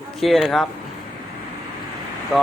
โอเคนะครับ ก็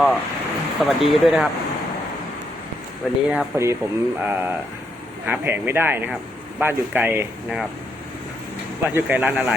สวัสดีกันด้วยนะครับ วันนี้นะครับพอดีผมหาแผงไม่ได้นะครับ บ้านอยู่ไกลนะครับ บ้านอยู่ไกลร้านอะไร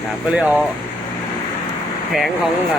นะรก็เลยเอาแผงของอ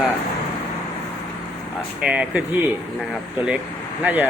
แอร์ขึ้นที่นะครับ ตัวเล็กน่าจะ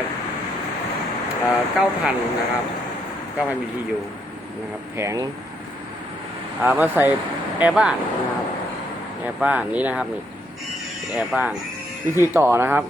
เก้าพันนะครับเก้าพัน BTU นะครับ แผงมาใส่แอร์บ้าน แอร์บ้านนี้นะครับนี่แอร์บ้าน วิธีต่อนะครับ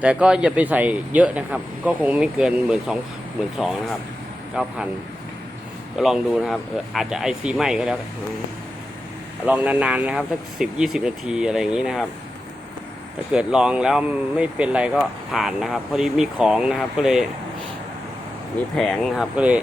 แต่ก็อย่าไปใส่เยอะนะครับ ก็คงไม่เกินหมื่นสองหมื่นสองนะครับเก้าพันก็ลองดูนะครับเอออาจจะไอซีไหมก็แล้วลองนานๆนะครับสักสิบยี่สิบนาทีอะไรอย่างนี้นะครับถ้าเกิดลองแล้วไม่เป็นไรก็ผ่านนะครับ พอดีมีของนะครับก็เลย มีแผงนะครับก็เลย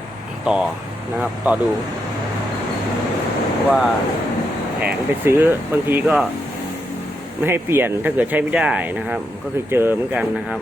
ต่อนะครับ ต่อดูว่า แผงไปซื้อบางทีก็ไม่ให้เปลี่ยนถ้าเกิดใช้ไม่ได้นะครับ ก็เคยเจอเหมือนกันนะครับ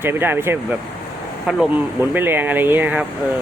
ใช้ไม่ได้ไม่ใช่แบบพัดลมหมุนไม่แรงอะไรอย่างเงี้ยนะครับ เออ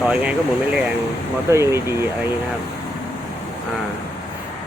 ต่อยังไงก็หมุนไม่แรง มอเตอร์ยังดีๆอะไรอย่างเงี้ยครับ อ่า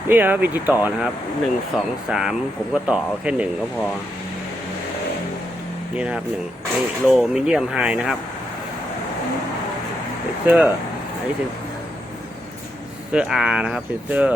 นี่ครับวิธีต่อนะครับหนึ่งสองสามผมก็ต่อแค่หนึ่งก็พอ นี่นะครับหนึ่งนี่โลมิเดียมไฮนะครับเซนเซอร์อันนี้เซนเซ อร์ R นะครับเซนเซอร์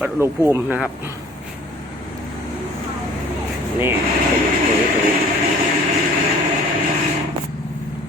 วัดอุณหภูมินะครับ นี่ตรงนี้ตรงนี้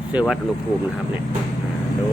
เสื้อวัดอุณหภูมินะครับเนี่ยดู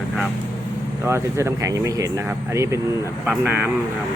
นะครับแต่ว่าเซนเซอร์น้ำแข็งยังไม่เห็นนะครับ อันนี้เป็นปั๊มน้ำนะครับ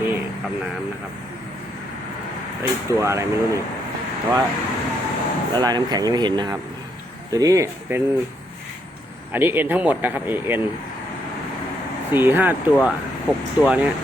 นี่ปั๊มน้ำนะครับแล้วอีกตัวอะไรไม่รู้นี่แต่ว่าละลายน้ำแข็งยังไม่เห็นนะครับ ตัวนี้เป็น อันนี้เอ็นทั้งหมดนะครับเอ็นสี่ห้าตัวหกตัวเนี้ย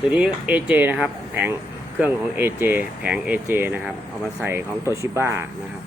ตัวนี้ AJ นะครับ แผงเครื่องของ AJ แผง AJ นะครับ เอามาใส่ของโตชิบ้านะครับ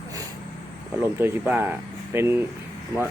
พัดลมโตชิบ้าเป็นมอ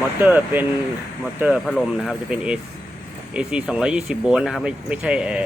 มอเตอร์เป็นมอเตอร์พัดลมนะครับ จะเป็น AC 220 โวลต์นะครับ ไม่ไม่ใช่เอ่อ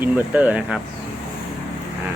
อินเวอร์เตอร์นะครับอ่า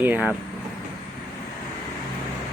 นี่นะครับ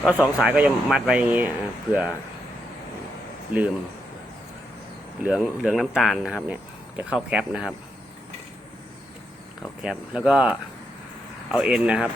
ก็สองสายก็จะมัดไว้อย่างนี้เผื่อลืม เหลืองเหลืองน้ำตาลนะครับ เนี่ย จะเข้าแคปนะครับ เข้าแคปแล้วก็เอาเอ็นนะครับ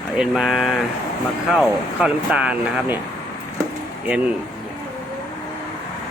เอาเอ็นมามาเข้าเข้าน้ำตาลนะครับ เนี่ย เอ็น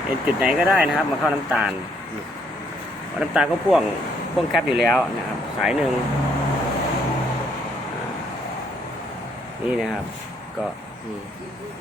เอ็นจุดไหนก็ได้นะครับ มาเข้าน้ำตาล น้ำตาลก็พ่วงพ่วงแคปอยู่แล้วนะครับ สายหนึ่งนี่นะครับ ก็ม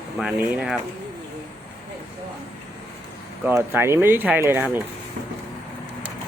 ประมาณนี้นะครับ ก็สายนี้ไม่ได้ใช้เลยนะครับนี่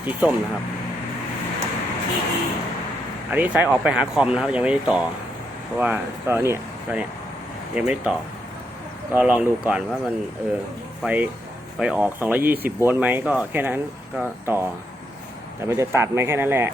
สีส้มนะครับ อันนี้สายออกไปหาคอมนะครับ ยังไม่ได้ต่อ เพราะว่าก็เนี่ยก็เนี่ยยังไม่ได้ต่อ ก็ลองดูก่อนว่ามันเออไฟไฟออก 220 โวลต์ไหมก็แค่นั้นก็ต่อ แต่มันจะตัดไหมแค่นั้นแหละ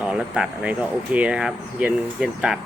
ต่อแล้วตัดอะไรก็โอเคนะครับ เย็นเย็นตัด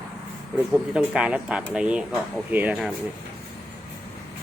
อุณหภูมิที่ต้องการแล้วตัดอะไรเงี้ยก็โอเคแล้วครับเนี่ย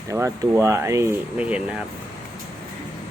แต่ว่าตัวอันนี้ไม่เห็นนะครับ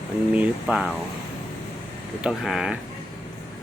มันมีหรือเปล่าคือต้องหา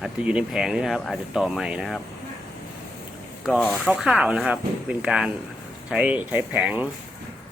อาจจะอยู่ในแผงนี่นะครับ อาจจะต่อใหม่นะครับ ก็คร่าวๆนะครับ เป็นการใช้ใช้แผง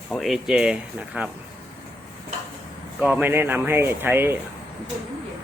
ของ AJ นะครับ ก็ไม่แนะนำให้ใช้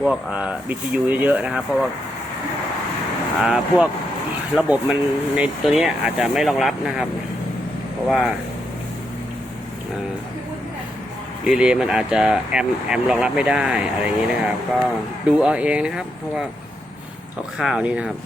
พวกอ่า BTU เยอะๆนะครับ เพราะว่าพวกระบบมันในตัวนี้อาจจะไม่รองรับนะครับ เพราะว่ารีเลย์มันอาจจะแอมแอมรองรับไม่ได้อะไรอย่างนี้นะครับ ก็ดูเอาเองนะครับ เพราะว่าคร่าวๆนี่นะครับ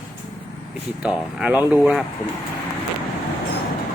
วิธีต่ออ่าลองดูนะครับ ผม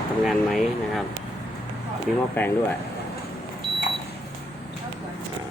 ทำงานไหมนะครับมีหม้อแปลงด้วย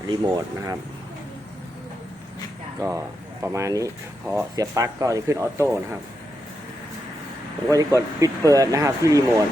รีโมทนะครับ ก็ประมาณนี้พอเสียบปลั๊กก็จะขึ้นออโต้นะครับ ผมก็จะกดปิดเปิดนะครับที่รีโมท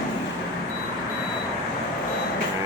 อ่า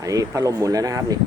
อันนี้พัดลมหมุนแล้วนะครับนี่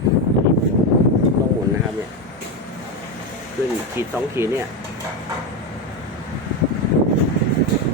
พัดลมหมุนนะครับเนี่ย ขึ้นขีดสองขีดเนี่ย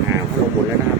อ่าพัดลมหมุนแล้วนะครับ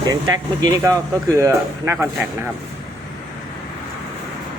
เสียงแจ็คเมื่อกี้นี่ก็ก็คือหน้าคอนแทคนะครับ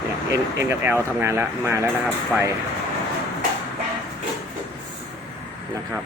เนี่ย N N กับ L ทำงานแล้วมาแล้วนะครับ ไฟนะครับ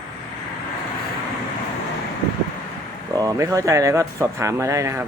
ก็ไม่เข้าใจอะไรก็สอบถามมาได้นะครับ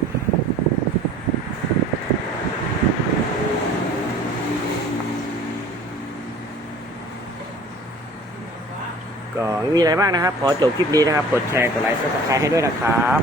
ก็ไม่มีอะไรมากนะครับ ขอจบคลิปนี้นะครับ กดแชร์ กดไลค์กดซับสไครต์ให้ด้วยนะครับ